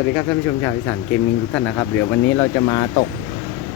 สวัสดีครับท่านผู้ชมชาวอีสานเกมมิ่งทุกท่านนะครับเดี๋ยววันนี้เราจะมาตก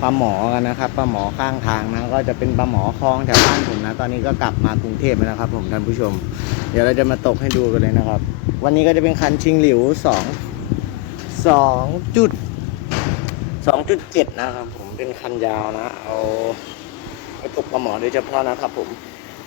ปลาหมอกันนะครับปลาหมอข้างทางนะก็จะเป็นปลาหมอคลองแถวบ้านผมนะตอนนี้ก็กลับมากรุงเทพแล้วนะครับ ผมท่านผู้ชม เดี๋ยวเราจะมาตกให้ดูกันเลยนะครับ วันนี้ก็จะเป็นคันชิงหลิวสองสองจุดสองจุดเจ็ดนะครับผมเป็นคันยาวนะเอาไปตกปลาหมอโดยเฉพาะนะครับ ผม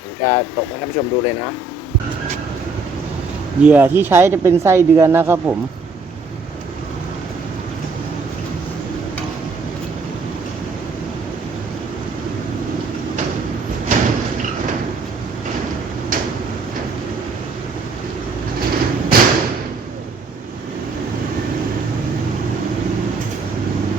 ผมจะตกให้ท่านผู้ชมดูเลยนะเหยื่อที่ใช้จะเป็นไส้เดือนนะครับผม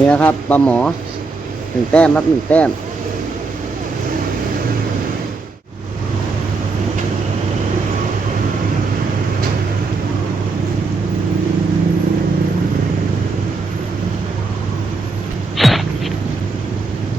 นี่นะครับปลาหมอหนึ่งแต้มครับหนึ่งแต้ม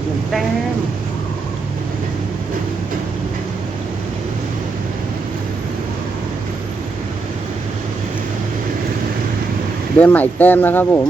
หนึ่งแต้มเดินใหม่แต้มนะครับผม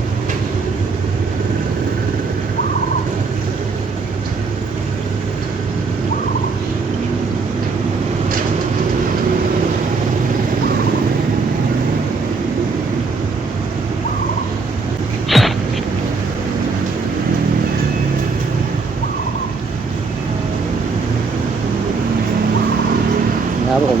นะครับผม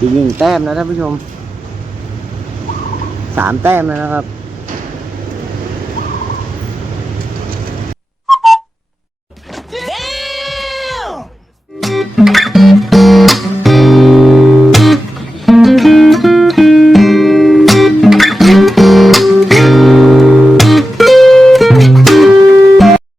อีกหนึ่งแต้มนะท่านผู้ชมสามแต้มแล้วนะครับ